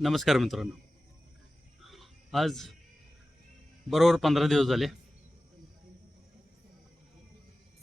नमस्कार मित्रांनो. आज बरोबर पंधरा दिवस झाले.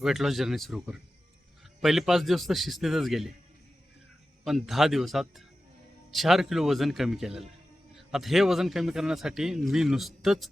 वेट लॉस जर्नी सुरू करून. पहिले पाच दिवस तर शिस्तीतच गेले. पण दहा दिवसात चार किलो वजन कमी केलेलं आहे. आता हे वजन कमी करण्यासाठी मी नुसतंच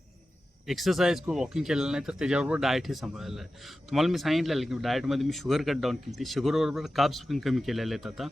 एक्सरसाइज किंवा वॉकिंग केलेलं नाही तर त्याच्याबरोबर डाएट हे सांभाळलेलं आहे. तुम्हाला मी सांगितलेलं की डाएटमध्ये मी शुगर कट डाऊन केली ती शुगरबरोबर काब्स पण कमी केलेले आहेत आता.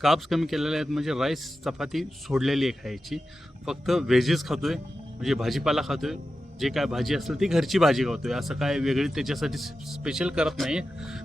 काब्स कमी केलेले आहेत म्हणजे राईस चपाती सोडलेली आहे खायची. फक्त व्हेजेस खातो आहे म्हणजे भाजीपाला खातो आहे जे काय भाजी असेल ती घरची भाजी खातो आहे असं काय वेगळी त्याच्यासाठी स्पेशल करत नाही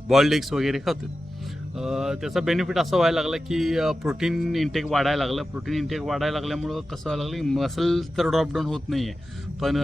बॉइल्ड एग्स वगैरे खातो आहे त्याचा बेनिफिट असा व्हायला लागला की प्रोटीन इंटेक वाढायला लागलं. प्रोटीन इंटेक वाढायला लागल्यामुळं कसं व्हायला लागलं की मसल तर ड्रॉप डाऊन होत नाही आहे पण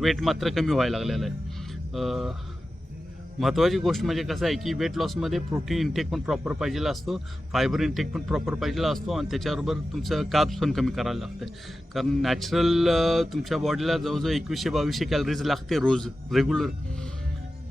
वेट मात्र कमी व्हायला लागलेलं आहे. महत्त्वाची गोष्ट म्हणजे कसं आहे की वेट लॉसमध्ये प्रोटीन इंटेक पण प्रॉपर पाहिजेला असतो फायबर इंटेक पण प्रॉपर पाहिजेला असतो आणि त्याच्याबरोबर तुमचं काब्स पण कमी करायला लागतं कारण नॅचरल तुमच्या बॉडीला जवळजवळ एकवीसशे बावीसशे कॅलरीज लागते रोज रेग्युलर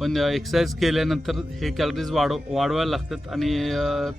पण एक्सरसाइज केल्यानंतर हे कॅलरीज वाढव वाढवायला लागतात आणि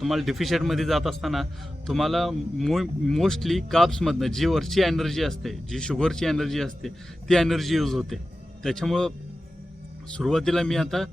तुम्हाला डिफिशियंटमध्ये जात असताना तुम्हाला मो मोस्टली काप्समधनं जी वरची एनर्जी असते जी शुगरची एनर्जी असते ती एनर्जी यूज होते. त्याच्यामुळं सुरुवातीला मी आता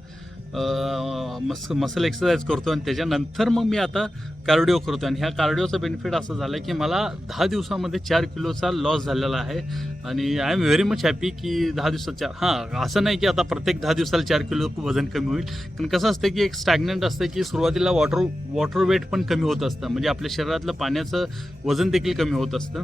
मस मसल एक्सरसाइज करतो आणि त्याच्यानंतर मग मी आता कार्डिओ करतो आणि ह्या कार्डिओचा बेनिफिट असं झालं आहे की मला दहा दिवसामध्ये चार किलोचा लॉस झालेला आहे. आणि I am very much happy की दहा दिवसात चार हां असं नाही की आता प्रत्येक दहा दिवसाला चार किलो वजन कमी होईल. पण कसं असतं की एक स्टॅग्नंट असतं की सुरुवातीला वॉटर वॉटर वेट पण कमी होत असतं. म्हणजे आपल्या शरीरातलं पाण्याचं वजन देखील कमी होत असतं.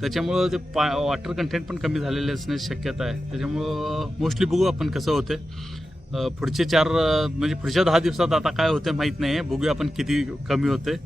त्याच्यामुळं ते पा वॉटर कंटेंट पण कमी झालेले असण्याची शक्यता आहे. त्याच्यामुळं मोस्टली बघू आपण कसं होतं आहे पुढचे चार म्हणजे पुढच्या दहा दिवसात आता काय होतं माहीत नाही आहे बघूया आपण किती कमी होते.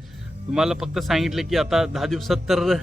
तुम्हाला फक्त सांगितले की आता दहा दिवसात तर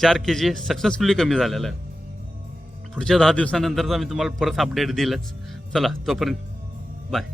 चार के जी सक्सेसफुली कमी झालेलं आहे. पुढच्या दहा दिवसानंतरचा मी तुम्हाला परत अपडेट दिलंच. चला तोपर्यंत बाय